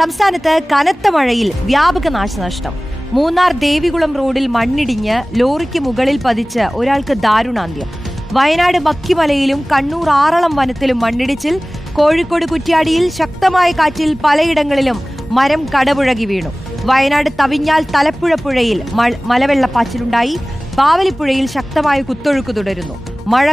സംസ്ഥാനത്ത് കനത്ത മഴയിൽ വ്യാപക നാശനഷ്ടം. മൂന്നാർ ദേവികുളം റോഡിൽ മണ്ണിടിഞ്ഞ് ലോറിക്ക് മുകളിൽ പതിച്ച് ഒരാൾക്ക് ദാരുണാന്ത്യം. വയനാട് മക്കിമലയിലും കണ്ണൂർ ആറളം വനത്തിലും മണ്ണിടിച്ചിൽ. കോഴിക്കോട് കുറ്റ്യാടിയിൽ ശക്തമായ കാറ്റിൽ പലയിടങ്ങളിലും മരം കടപുഴകി വീണു. വയനാട് തവിഞ്ഞാൽ തലപ്പുഴ പുഴയിൽ മലവെള്ളപ്പാച്ചിലുണ്ടായി. ബാവലിപ്പുഴയിൽ ശക്തമായ കുത്തൊഴുക്ക് തുടരുന്നു. മഴ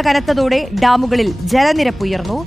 കനത്തതോടെ ഡാമുകളിൽ ജലനിരപ്പ് ഉയർന്നു.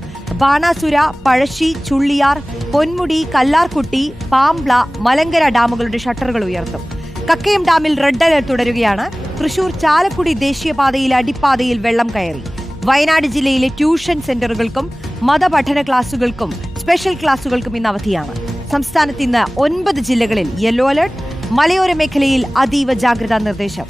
ബാണാസുര പഴശ്ശി ചുള്ളിയാർ പൊന്മുടി കല്ലാർകുട്ടി പാംബ്ല മലങ്കര ഡാമുകളുടെ ഷട്ടറുകൾ ഉയർത്തും. കക്കയം ഡാമിൽ റെഡ് അലർട്ട് തുടരുകയാണ്. തൃശൂർ ചാലക്കുടി ദേശീയപാതയിൽ അടിപ്പാതയിൽ വെള്ളം കയറി. വയനാട് ജില്ലയിലെ ട്യൂഷൻ സെന്ററുകൾക്കും മതപഠന ക്ലാസുകൾക്കും സ്പെഷ്യൽ ക്ലാസുകൾക്കും ഇന്ന് അവധിയാണ്. സംസ്ഥാനത്ത് ഇന്ന് ഒൻപത് ജില്ലകളിൽ യെല്ലോ അലർട്ട് മലയോര മേഖലയിൽ അതീവ ജാഗ്രതാ നിർദ്ദേശം.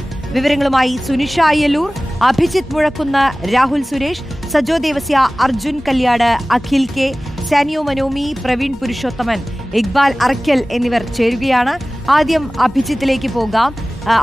വിവരങ്ങളുമായി സുനിഷ അയ്യലൂർ അഭിജിത്ത് മുഴക്കുന്ന് രാഹുൽ സുരേഷ്. സജോ ദേവസ്യ അർജുൻ കല്യാട് അഖിൽ കെ സാനിയോ മനോമി പ്രവീൺ പുരുഷോത്തമൻ ഇക്ബാൽ അറക്കൽ എന്നിവർ ചേരുകയാണ്. ആദ്യം അഭിജിത്തിലേക്ക് പോകാം.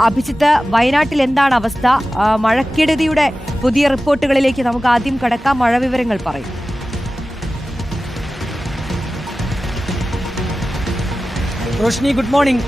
അഭിജിത്ത് വയനാട്ടിൽ എന്താണ് അവസ്ഥ? മഴക്കെടുതിയുടെ പുതിയ റിപ്പോർട്ടുകളിലേക്ക് നമുക്ക് ആദ്യം കടക്കാം. മഴ വിവരങ്ങൾ പറയും. റോഷ്നി ഗുഡ് മോർണിംഗ്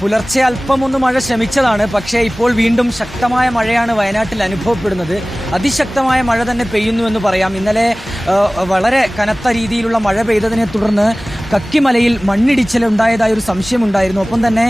പുലർച്ചെ അല്പം ഒന്ന് മഴ ശ്രമിച്ചതാണ്. പക്ഷേ ഇപ്പോൾ വീണ്ടും ശക്തമായ മഴയാണ് വയനാട്ടിൽ അനുഭവപ്പെടുന്നത്. അതിശക്തമായ മഴ തന്നെ പെയ്യുന്നു എന്ന് പറയാം. ഇന്നലെ വളരെ കനത്ത രീതിയിലുള്ള മഴ പെയ്തതിനെ തുടർന്ന് കക്കിമലയിൽ മണ്ണിടിച്ചിലുണ്ടായതായ ഒരു സംശയമുണ്ടായിരുന്നു. ഒപ്പം തന്നെ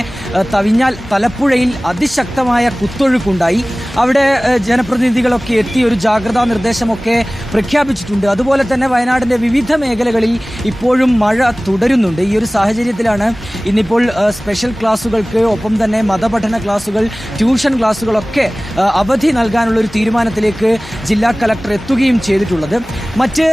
തവിഞ്ഞാൽ തലപ്പുഴയിൽ അതിശക്തമായ കുത്തൊഴുക്കുണ്ടായി. അവിടെ ജനപ്രതിനിധികളൊക്കെ എത്തി ഒരു ജാഗ്രതാ നിർദ്ദേശമൊക്കെ പ്രഖ്യാപിച്ചിട്ടുണ്ട്. അതുപോലെ തന്നെ വയനാടിന്റെ വിവിധ മേഖലകളിൽ ഇപ്പോഴും മഴ തുടരുന്നുണ്ട്. ഈ ഒരു സാഹചര്യത്തിലാണ് ഇന്നിപ്പോൾ സ്പെഷ്യൽ ക്ലാസുകൾക്ക് ഒപ്പം തന്നെ മതപഠന ക്ലാസുകൾ ട്യൂഷൻ ക്ലാസുകളൊക്കെ ഏഹ് അവധി നൽകാനുള്ള ഒരു തീരുമാനത്തിലേക്ക് ജില്ലാ കലക്ടർ എത്തുകയും ചെയ്തിട്ടുള്ളത്. മറ്റ്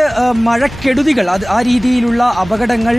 മഴക്കെടുതികൾ അത് ആ രീതിയിലുള്ള അപകടങ്ങൾ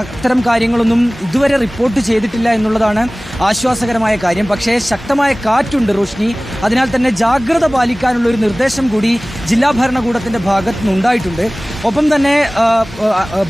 അത്തരം കാര്യങ്ങളൊന്നും ഇതുവരെ റിപ്പോർട്ട് ചെയ്തിട്ടില്ല എന്നുള്ളതാണ് ആശ്വാസകരമായ കാര്യം. പക്ഷേ ശക്തമായ കാറ്റുണ്ട് റോഷ്നി. അതിനാൽ തന്നെ ജാഗ്രത പാലിക്കാനുള്ള ഒരു നിർദ്ദേശം കൂടി ജില്ലാ ഭരണകൂടത്തിന്റെ ഭാഗത്തു നിന്നുണ്ടായിട്ടുണ്ട് ഒപ്പം തന്നെ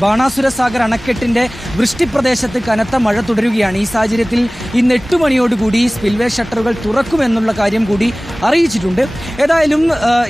ബാണാസുര സാഗർ അണക്കെട്ടിന്റെ വൃഷ്ടിപ്രദേശത്ത് കനത്ത മഴ തുടരുകയാണ്. ഈ സാഹചര്യത്തിൽ ഇന്ന് എട്ട് മണിയോടുകൂടി സ്പിൽവേ ഷട്ടറുകൾ തുറക്കുമെന്നുള്ള കാര്യം കൂടി അറിയിച്ചിട്ടുണ്ട്. ഏതായാലും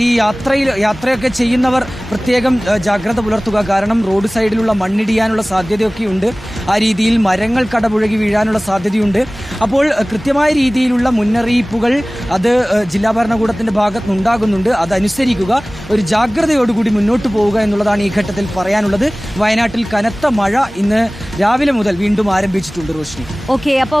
ഈ യാത്രയിൽ യാത്രയൊക്കെ ചെയ്യുന്നവർ പ്രത്യേകം ജാഗ്രത പുലർത്തുക. കാരണം റോഡ് സൈഡിലുള്ള മണ്ണിടിയാനുള്ള സാധ്യതയൊക്കെയുണ്ട്. ആ രീതിയിൽ മരങ്ങൾ കടപുഴകി വീഴാനുള്ള സാധ്യതയുണ്ട്. അപ്പോൾ കൃത്യമായ രീതിയിലുള്ള മുന്നറിയിപ്പുകൾ അത് ജില്ലാ ഭരണകൂടത്തിന്റെ ഭാഗത്തുനിന്നുണ്ടാകുന്നുണ്ട്. അതനുസരിക്കുക ഒരു ജാഗ്രതയോടുകൂടി മുന്നോട്ട് പോവുക എന്നുള്ളതാണ് ഈ ഘട്ടത്തിൽ പറയാനുള്ളത്. വയനാട്ടിൽ കനത്ത മഴ ഇന്ന് രാവിലെ മുതൽ വീണ്ടും ആരംഭിച്ചിട്ടുണ്ട് റോഷ്നി. ഓക്കെ അപ്പോൾ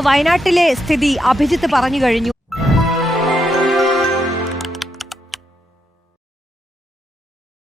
വയനാട്ടിലെ സ്ഥിതി അഭിജിത്ത് പറഞ്ഞു കഴിഞ്ഞു.